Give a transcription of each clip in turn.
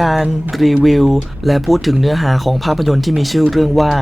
การรีวิว และพูดถึงเนื้อหาของภาพยนตร์ที่มีชื่อเรื่องว่า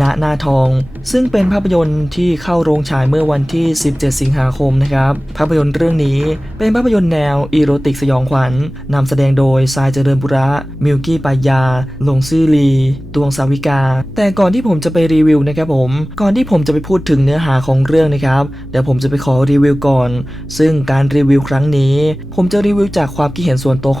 ณ หน้าทอง ซึ่งเป็นภาพยนตร์ที่เข้าโรงฉายเมื่อวันที่ 17 สิงหาคมนะครับ ภาพยนตร์เรื่องนี้เป็นภาพยนตร์แนวอีโรติกสยองขวัญนำแสดงโดยทรายเจริญบุระ มิลกี้ปายา หลงซื่อลี ตวงสาวิกา แต่ก่อนที่ผมจะไปรีวิวนะครับผม ก่อนที่ผมจะไปพูดถึงเนื้อหาของเรื่องนะครับ เดี๋ยวผมจะไปขอรีวิวก่อน ซึ่งการรีวิวครั้งนี้ ผมจะรีวิวจากความคิดเห็นส่วนตัวข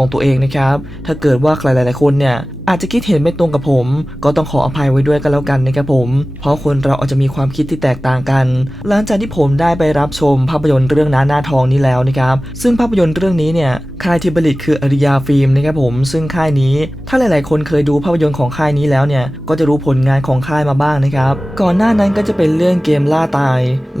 องตัวเองนะครับ ถ้าเกิดว่าใครหลายๆคนเนี่ยอาจจะคิดเห็นไม่ตรงกับผม ก็ต้องขออภัยไว้ด้วยกันแล้วกันนะครับผม เพราะคนเราอาจจะมีความคิดที่แตกต่างกัน หลังจากที่ผมได้ไปรับชมภาพยนตร์เรื่องน้าหน้าทองนี้แล้วนะครับ ซึ่งภาพยนตร์เรื่องนี้เนี่ยค่ายที่ผลิตคืออริยาฟิล์มนะครับผม ซึ่งค่ายนี้ ถ้าหลาย ๆ คนเคยดูภาพยนตร์ของค่ายนี้แล้วเนี่ย ก็จะรู้ผลงานของค่ายมาบ้างนะครับ ก่อนหน้านั้นก็จะเป็นเรื่องเกมล่าตาย แ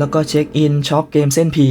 ล้วก็เช็คอินช็อปเกมเส้นผี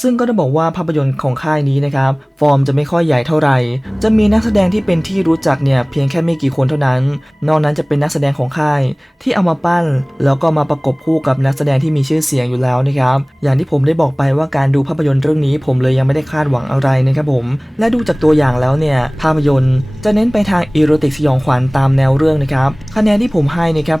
ซึ่งก็ต้องบอกว่าภาพยนตร์ของค่ายนี้นะครับ ฟอร์มจะไม่ค่อยใหญ่เท่าไหร่ จะมีนักแสดงที่เป็นที่รู้จักเนี่ยเพียงแค่ไม่กี่คนเท่านั้น นอกนั้นจะเป็นนักแสดงของค่าย ที่เอามาปั้น แล้วก็มาประกบคู่กับนักแสดงที่มีชื่อเสียงอยู่แล้วนะครับอย่างที่ผมได้บอกไปว่าการดูภาพยนตร์เรื่องนี้ผมเลยยังไม่ได้คาดหวังอะไรนะครับผม และดูจากตัวอย่างแล้วเนี่ยภาพยนตร์จะเน้นไปทางอีโรติกสยองขวัญตามแนวเรื่องนะครับคะแนนที่ผมให้นะครับ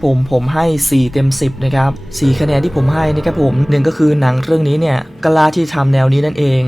ผมผมให้ 4 เต็ม 10นะครับ4คะแนนที่ผมให้นะครับผมหนึ่งก็คือหนังเรื่องนี้เนี่ยกล้าที่ทำแนวนี้นั่นเอง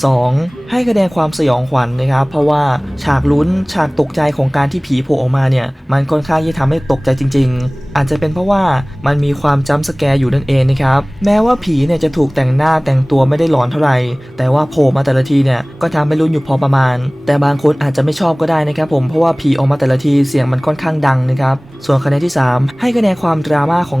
2. ให้คะแนนความสยองขวัญนะครับ เพราะว่าฉากลุ้นฉากตกใจของการที่ผีโผล่ออกมาเนี่ย มันค่อนข้างที่ทำให้ตกใจจริง ๆ อาจจะเป็นเพราะว่ามันมีความจัมสแกร์อยู่นั่นเองนะครับ แม้ว่าผีเนี่ยจะถูกแต่งหน้าแต่งตัวไม่ได้หลอนเท่าไหร่ แต่ว่าโผล่มาแต่ละทีเนี่ยก็ทำให้ลุ้นอยู่พอประมาณ แต่บางคนอาจจะไม่ชอบก็ได้นะครับผม เพราะว่าผีออกมาแต่ละทีเสียงมันค่อนข้างดังนะครับ ส่วนคะแนนที่ 3 ให้คะแนนความดราม่าของ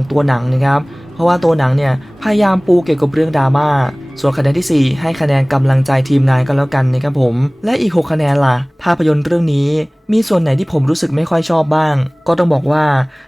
ตัวหนังนะครับ เพราะว่าตัวหนังเนี่ยพยายามปูเกี่ยวกับเรื่องดราม่า ส่วนคะแนนทีสี่ 4 ให้คะแนนกำลังใจทีมงานก็แล้วกันนะครับผม และอีก 6 คะแนนล่ะ ภาพยนตร์เรื่องนี้มีส่วนไหนที่ผมรู้สึกไม่ค่อยชอบบ้าง ก็ต้องบอกว่า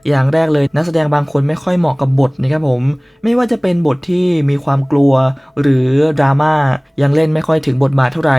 อย่างแรกเลยนักแสดงบางคนไม่ค่อยเหมาะกับบทนะครับผม ไม่ว่าจะเป็นบทที่มีความกลัว หรือดราม่ายังเล่นไม่ค่อยถึงบทบาทเท่าไหร่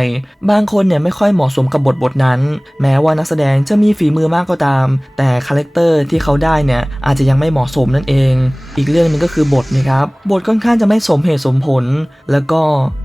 บางคนเนี่ยไม่ค่อยเหมาะสมกับบทบทนั้น แม้ว่านักแสดงจะมีฝีมือมากก็ตาม แต่คาแรคเตอร์ที่เขาได้เนี่ยอาจจะยังไม่เหมาะสมนั่นเอง อีกเรื่องหนึงก็คือบทนะครับบทค่อนข้างจะไม่สมเหตุสมผล แล้วก็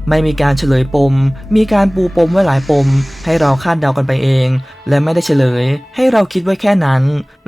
ไม่มีการเฉลยปม มีการปูปมไว้หลายปม ให้เราคาดเดากันไปเอง และไม่ได้เฉลย ให้เราคิดไว้แค่นั้น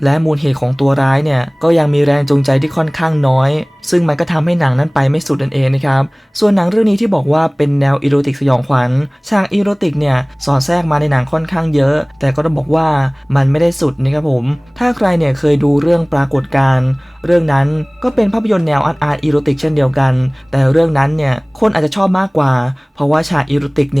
และมูลเหตุของตัวร้ายเนี่ยก็ยังมีแรงจูงใจที่ค่อนข้างน้อย ซึ่งมันก็ทำให้หนังนั้นไปไม่สุดนั่นเองนะครับ ส่วนหนังเรื่องนี้ที่บอกว่าเป็นแนวอีโรติกสยองขวัญฉากอีโรติกเนี่ยสอดแทรกมาในหนังค่อนข้างเยอะ แต่ก็ต้องบอกว่ามันไม่ได้สุดนะครับผม ถ้าใครเนี่ยเคยดูเรื่องปรากฏการณ์เรื่องนั้นก็เป็นภาพยนตร์แนวอาร์ตอาร์ตอีโรติกเช่นเดียวกัน แต่เรื่องนั้นเนี่ยคนอาจจะชอบมากกว่า เพราะว่าฉากอีโรติกเ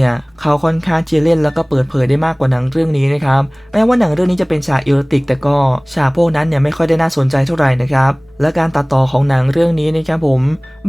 นี่ยเขาค่อนข้างที่จะเล่นแล้วก็เปิดเผยได้มากกว่าหนังเรื่องนี้นะครับแม้ว่าหนังเรื่องนี้จะเป็นฉากอีโรติก แต่ก็ฉากพวกนั้นเนี่ยไม่ค่อยได้น่าสนใจเท่าไหร่นะครับและการตัดต่อของหนังเรื่องนี้นะครับผม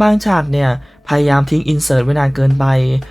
บางฉากเนี่ยพยายามทิ้งอินเสิร์ตไว้นานเกินไป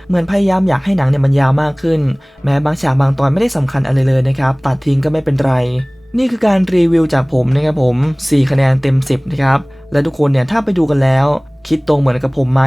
เหมือนพยายามอยากให้หนังเนี่ยมันยาวมากขึ้น แม้บางฉากบางตอนไม่ได้สำคัญอะไรเลยนะครับ ตัดทิ้งก็ไม่เป็นไร นี่คือการรีวิวจากผมนะครับผม 4 คะแนนเต็ม 10 นะครับ และทุกคนเนี่ยถ้าไปดูกันแล้ว คิดตรงเหมือนกับผมไหม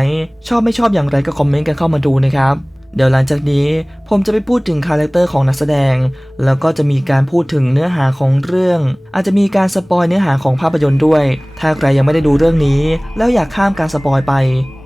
ชอบไม่ชอบอย่างไรก็คอมเมนต์กันเข้ามาดูนะครับ เดี๋ยวหลังจากนี้ผมจะไปพูดถึงคาแรคเตอร์ของนักแสดง แล้วก็จะมีการพูดถึงเนื้อหาของเรื่อง อาจจะมีการสปอยเนื้อหาของภาพยนตร์ด้วย ถ้าใครยังไม่ได้ดูเรื่องนี้ แล้วอยากข้ามการสปอยไป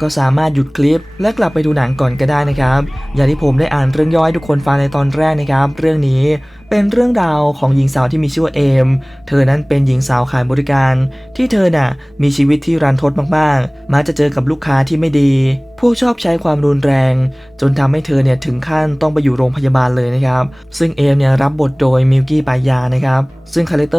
ก็สามารถหยุดคลิป และกลับไปดูหนังก่อนก็ได้นะครับ อย่างที่ผมได้อ่านเรื่องย่อยทุกคนฟังในตอนแรกนะครับ เรื่องนี้เป็นเรื่องราวของหญิงสาวที่มีชื่อว่าเอม เธอนั้นเป็นหญิงสาวขายบริการ ที่เธอน่ะมีชีวิตที่รันทดมากๆ มักจะเจอกับลูกค้าที่ไม่ดี พวกชอบใช้ความรุนแรง จนทำให้เธอเนี่ยถึงขั้นต้องไปอยู่โรงพยาบาลเลยนะครับ ซึ่งเอมเนี่ยรับบทโดยมิลกี้ปายานะครับ ซึ่งคาแรคเตอ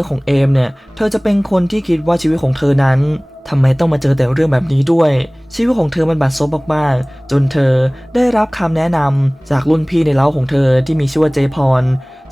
ร์ของเอมเนี่ย เธอจะเป็นคนที่คิดว่าชีวิตของเธอนั้น ทำไมต้องมาเจอแต่เรื่องแบบนี้ด้วย ชีวิตของเธอมันบัดซบมากๆ จนเธอได้รับคำแนะนำจากรุ่นพี่ในเล้าของเธอที่มีชื่อว่าเจพร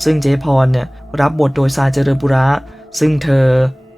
ซึ่งเจพรเนี่ยรับบทโดยซาเจริญปุระ ซึ่งเธอ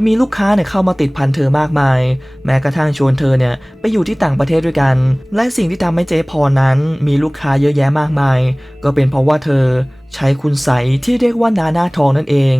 มีลูกค้าเนี่ยเข้ามาติดพันเธอมากมาย แม้กระทั่งชวนเธอเนี่ยไปอยู่ที่ต่างประเทศด้วยกัน และสิ่งที่ทำให้เจ๊พรนั้นมีลูกค้าเยอะแยะมากมาย ก็เป็นเพราะว่าเธอใช้คุณใสที่เรียกว่านาหน้าทองนั่นเอง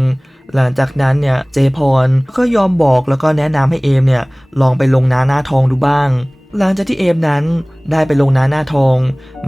หลังจากนั้นเนี่ยเจพรก็ยอมบอกแล้วก็แนะนำให้เอมเนี่ยลองไปลงนาหน้าทองดูบ้าง หลังจากที่เอมนั้นได้ไปลงนาหน้าทอง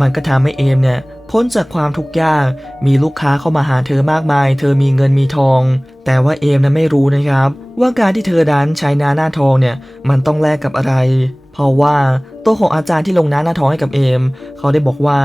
มันก็ทำให้เอมเนี่ยพ้นจากความทุกข์ยาก มีลูกค้าเข้ามาหาเธอมากมาย เธอมีเงินมีทอง แต่ว่าเอมนั้นไม่รู้นะครับ ว่าการที่เธอนั้นใช้นาหน้าทองเนี่ยมันต้องแลกกับอะไร เพราะว่าตัวของอาจารย์ที่ลงน้าหน้าทองให้กับเอม เขาได้บอกว่า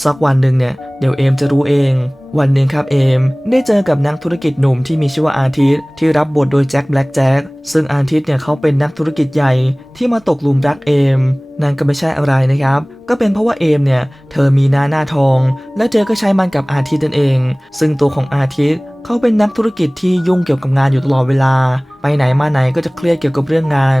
สักวันหนึ่งเนี่ยเดี๋ยวเอมจะรู้เอง วันหนึ่งครับเอม ได้เจอกับนักธุรกิจหนุ่มที่มีชื่อว่าอาทิตย์ที่รับบทโดยแจ็คแบล็กแจ็คซึ่งอาทิตย์เนี่ยเขาเป็นนักธุรกิจใหญ่ที่มาตกหลุมรักเอมนั่นก็ไม่ใช่อะไรนะครับ ก็เป็นเพราะว่าเอมเนี่ยเธอมีหน้าหน้าทอง และเธอก็ใช้มันกับอาทิตย์นั่นเอง ซึ่งตัวของอาทิตย์ เขาเป็นนักธุรกิจที่ยุ่งเกี่ยวกับงานอยู่ตลอดเวลา ไปไหนมาไหนก็จะเครียดเกี่ยวกับเรื่องงาน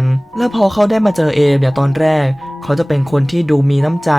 และพอเขาได้มาเจอเอมเนี่ยตอนแรก เขาจะเป็นคนที่ดูมีน้ำใจ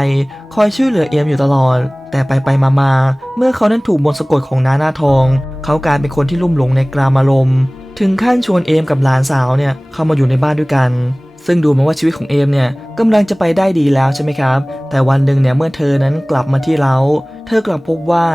คอยช่วยเหลือเอมอยู่ตลอด แต่ไปไปมามาเมื่อเขานั้นถูกมนต์สะกดของน้าหน้าทอง เขากลายเป็นคนที่ลุ่มหลงในกรามารมถึงขั้นชวนเอมกับหลานสาวเนี่ยเข้ามาอยู่ในบ้านด้วยกัน ซึ่งดูเหมาว่าชีวิตของเอมเนี่ยกำลังจะไปได้ดีแล้วใช่ไหมครับ แต่วันหนึ่งเนี่ยเมื่อเธอนั้นกลับมาที่เรา เธอกลับพบว่า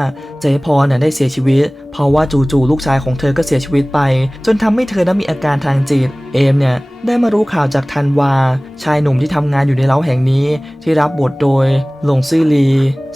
เจพรน่ะได้เสียชีวิต เพราะว่าจู่ๆลูกชายของเธอก็เสียชีวิตไป จนทำให้เธอนั้นมีอาการทางจิต เอมเนี่ยได้มารู้ข่าวจากทันวา ชายหนุ่มที่ทำงานอยู่ในเล้าแห่งนี้ ที่รับบทโดยหลงซื่อลี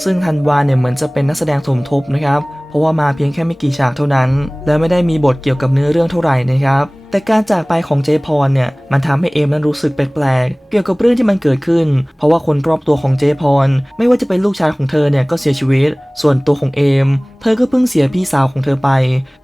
ซึ่งทันวาเนี่ยเหมือนจะเป็นนักแสดงสมทบนะครับ เพราะว่ามาเพียงแค่ไม่กี่ฉากเท่านั้น และไม่ได้มีบทเกี่ยวกับเนื้อเรื่องเท่าไหร่นะครับ แต่การจากไปของเจพรเนี่ยมันทำให้เอมนั้นรู้สึกแปลกๆ เกี่ยวกับเรื่องที่มันเกิดขึ้น เพราะว่าคนรอบตัวของเจพร ไม่ว่าจะเป็นลูกชายของเธอเนี่ยก็เสียชีวิต ส่วนตัวของเอม เธอก็เพิ่งเสียพี่สาวของเธอไป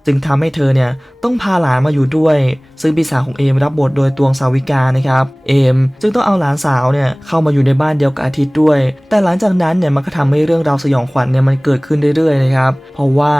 จึงทำให้เธอเนี่ยต้องพาหลานมาอยู่ด้วย ซึ่งพี่สาวของเอมรับบทโดยตวงสาวิกานะครับเอมจึงต้องเอาหลานสาวเนี่ยเข้ามาอยู่ในบ้านเดียวกับอาทิตย์ด้วย แต่หลังจากนั้นเนี่ยมันก็ทำให้เรื่องราวสยองขวัญเนี่ยมันเกิดขึ้นเรื่อยๆนะครับเพราะว่า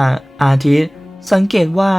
อาทิตย์สังเกตว่า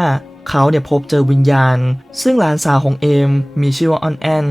เขาเนี่ยพบเจอวิญญาณ ซึ่งหลานสาวของเอมมีชื่อว่าออนแอน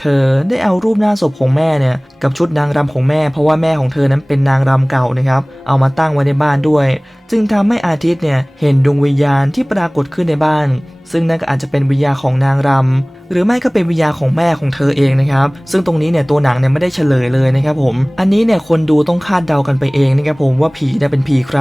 เธอได้เอารูปหน้าศพของแม่เนี่ยกับชุดนางรำของแม่ เพราะว่าแม่ของเธอนั้นเป็นนางรำเก่านะครับ เอามาตั้งไว้ในบ้านด้วย จึงทำให้อาทิตย์เนี่ยเห็นดวงวิญญาณที่ปรากฏขึ้นในบ้าน ซึ่งนั่นก็อาจจะเป็นวิญญาณของนางรำหรือไม่ก็เป็นวิญญาณของแม่ของเธอเองนะครับ ซึ่งตรงนี้เนี่ยตัวหนังเนี่ยไม่ได้เฉลยเลยนะครับผม อันนี้เนี่ยคนดูต้องคาดเดากันไปเองนะครับผมว่าผีเนี่ยเป็นผีใคร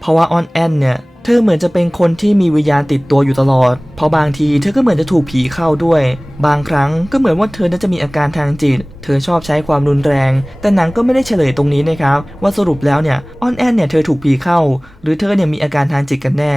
เพราะว่าออนแอนเนี่ย เธอเหมือนจะเป็นคนที่มีวิญญาณติดตัวอยู่ตลอด เพราะบางทีเธอก็เหมือนจะถูกผีเข้าด้วย บางครั้งก็เหมือนว่าเธอน่าจะมีอาการทางจิต เธอชอบใช้ความรุนแรง แต่หนังก็ไม่ได้เฉลยตรงนี้นะครับ ว่าสรุปแล้วเนี่ยออนแอนเนี่ยเธอถูกผีเข้า หรือเธอเนี่ยมีอาการทางจิตกันแน่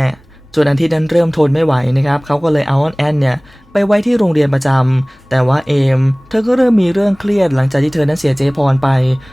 จนอาทิตย์นั้นเริ่มทนไม่ไหวนะครับเขาก็เลยเอาออนแอนเนี่ยไปไว้ที่โรงเรียนประจำแต่ว่าเอม เธอก็เริ่มมีเรื่องเครียดหลังจากที่เธอนั้นเสียเจพรไป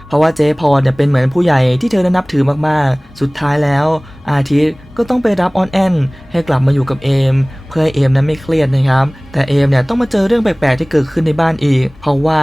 เพราะว่าเจพรเนี่ยเป็นเหมือนผู้ใหญ่ที่เธอนั้นนับถือมากๆ สุดท้ายแล้ว อาทิตย์ก็ต้องไปรับออนแอนให้กลับมาอยู่กับเอม เพื่อให้เอมนั้นไม่เครียดนะครับ แต่เอมเนี่ยต้องมาเจอเรื่องแปลกๆที่เกิดขึ้นในบ้านอีก เพราะว่า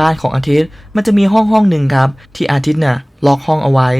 บ้านของอาทิตย์มันจะมีห้องห้องหนึ่งครับที่อาทิตย์น่ะล็อกห้องเอาไว้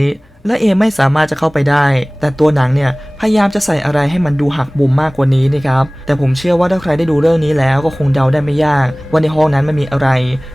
และเอไม่สามารถจะเข้าไปได้ แต่ตัวหนังเนี่ยพยายามจะใส่อะไรให้มันดูหักมุมมากกว่านี้นะครับแต่ผมเชื่อว่าถ้าใครได้ดูเรื่องนี้แล้วก็คงเดาได้ไม่ยากว่าในห้องนั้นมันมีอะไร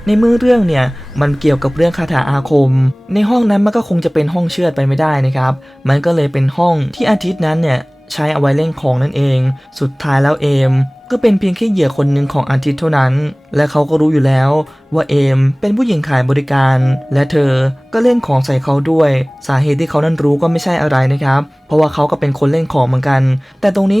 ในเมื่อเรื่องเนี่ยมันเกี่ยวกับเรื่องคาถาอาคม ในห้องนั้นมันก็คงจะเป็นห้องเชือดไปไม่ได้นะครับมันก็เลยเป็นห้องที่อาทิตย์นั้นเนี่ยใช้เอาไว้เล่นของนั่นเอง สุดท้ายแล้วเอมก็เป็นเพียงแค่เหยื่อคนหนึ่งของอาทิตย์เท่านั้น และเขาก็รู้อยู่แล้วว่าเอมเป็นผู้หญิงขายบริการ และเธอก็เล่นของใส่เขาด้วย สาเหตุที่เขานั้นรู้ก็ไม่ใช่อะไรนะครับ เพราะว่าเขาก็เป็นคนเล่นของเหมือนกัน แต่ตรงนี้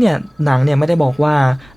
เนี่ยหนังเนี่ยไม่ได้บอกว่า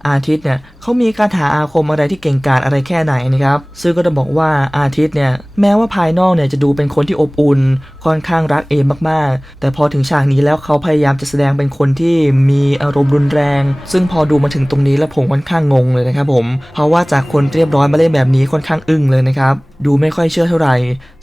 อาทิตย์เนี่ยเขามีคาถาอาคมอะไรที่เก่งกาจอะไรแค่ไหนนะครับ ซึ่งก็จะบอกว่าอาทิตย์เนี่ยแม้ว่าภายนอกเนี่ยจะดูเป็นคนที่อบอุ่น ค่อนข้างรักเอมมากๆ แต่พอถึงฉากนี้แล้วเขาพยายามจะแสดงเป็นคนที่มีอารมณ์รุนแรง ซึ่งพอดูมาถึงตรงนี้แล้วผมค่อนข้างงงเลยนะครับผม เพราะว่าจากคนเรียบร้อยมาเล่นแบบนี้ค่อนข้างอึงเลยนะครับ ดูไม่ค่อยเชื่อเท่าไหร่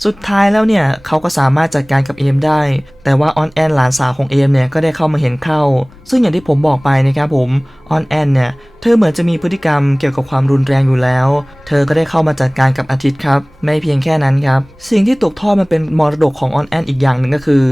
สุดท้ายแล้วเนี่ยเขาก็สามารถจัดการกับเอมได้ แต่ว่าออนแอนหลานสาวของเอมเนี่ยก็ได้เข้ามาเห็นเข้า ซึ่งอย่างที่ผมบอกไปนะครับผมออนแอนเนี่ย เธอเหมือนจะมีพฤติกรรมเกี่ยวกับความรุนแรงอยู่แล้ว เธอก็ได้เข้ามาจัดการกับอาทิตย์ครับ ไม่เพียงแค่นั้นครับ สิ่งที่ตกทอดมันเป็นมรดกของออนแอนอีกอย่างหนึ่งก็คือ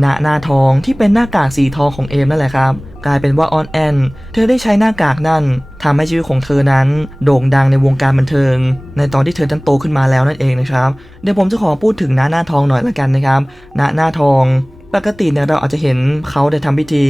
หน้าหน้าทองที่เป็นหน้ากากสีทองของเอมนั่นแหละครับ กลายเป็นว่าออนแอน เธอได้ใช้หน้ากากนั่นทำให้ชีวิตของเธอนั้น โด่งดังในวงการบันเทิง ในตอนที่เธอนั้นโตขึ้นมาแล้วนั่นเองนะครับ เดี๋ยวผมจะขอพูดถึงหน้าหน้าทองหน่อยละกันนะครับหน้าหน้าทอง ปกติเนี่ยเราอาจจะเห็นเขาได้ทำพิธี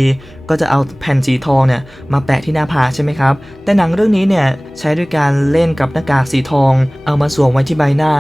ก็จะเอาแผ่นสีทองเนี่ยมาแปะที่หน้าผากใช่ไหมครับ แต่หนังเรื่องนี้เนี่ยใช้ด้วยการเล่นกับหน้ากากสีทอง เอามาสวมไว้ที่ใบหน้า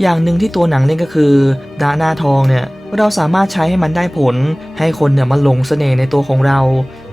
อย่างหนึ่งที่ตัวหนังเล่นก็คือหน้าหน้าทองเนี่ยเราสามารถใช้ให้มันได้ผล ให้คนเนี่ยมาหลงเสน่ห์ในตัวของเรา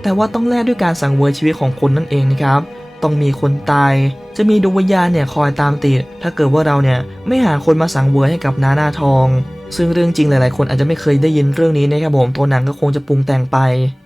แต่ว่าต้องแลกด้วยการสังเวยชีวิตของคนนั่นเองนะครับต้องมีคนตาย จะมีดวงวิญญาณเนี่ยคอยตามติด ถ้าเกิดว่าเราเนี่ยไม่หาคนมาสังเวยให้กับนาหน้าทอง ซึ่งเรื่องจริงหลายๆ คนอาจจะไม่เคยได้ยินเรื่องนี้นะครับผมตัวหนังก็คงจะปรุงแต่งไป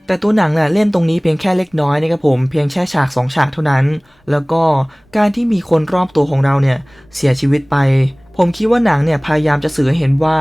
แต่ตัวหนังเนี่ยเล่นตรงนี้เพียงแค่เล็กน้อยนะครับผมเพียงแค่ฉากสองฉากเท่านั้น แล้วก็การที่มีคนรอบตัวของเราเนี่ยเสียชีวิตไป ผมคิดว่าหนังเนี่ยพยายามจะสื่อให้เห็นว่า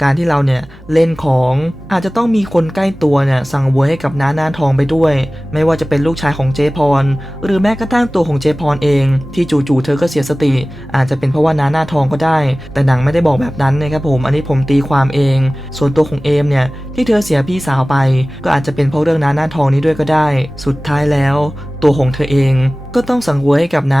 การที่เราเนี่ยเล่นของอาจจะต้องมีคนใกล้ตัวเนี่ยสั่งบวยให้กับน้าหน้าทองไปด้วย ไม่ว่าจะเป็นลูกชายของเจพร หรือแม้กระทั่งตัวของเจพรเอง ที่จู่ๆเธอก็เสียสติ อาจจะเป็นเพราะว่าน้าหน้าทองก็ได้ แต่หนังไม่ได้บอกแบบนั้นนะครับผมอันนี้ผมตีความเอง ส่วนตัวของเอมเนี่ยที่เธอเสียพี่สาวไป ก็อาจจะเป็นเพราะเรื่องน้าหน้าทองนี้ด้วยก็ได้ สุดท้ายแล้ว ตัวของเธอเอง ก็ต้องสังเวยให้กับน้า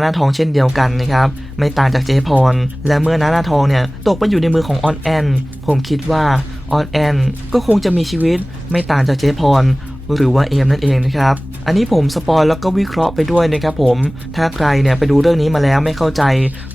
หน้าทองเช่นเดียวกันนะครับ ไม่ต่างจากเจพร และเมื่อน้าหน้าทองเนี่ยตกไปอยู่ในมือของออนแอน ผมคิดว่าออนแอนก็คงจะมีชีวิตไม่ต่างจากเจพรหรือว่าเอมนั่นเองนะครับ อันนี้ผมสปอยแล้วก็วิเคราะห์ไปด้วยนะครับผม ถ้าใครเนี่ยไปดูเรื่องนี้มาแล้วไม่เข้าใจ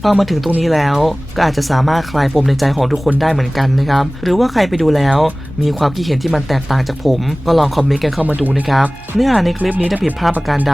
ฟังมาถึงตรงนี้แล้ว ก็อาจจะสามารถคลายปมในใจของทุกคนได้เหมือนกันนะครับ หรือว่าใครไปดูแล้ว มีความคิดเห็นที่มันแตกต่างจากผม ก็ลองคอมเมนต์กันเข้ามาดูนะครับ เนื้อหาในคลิปนี้ถ้าผิดพลาดประการใด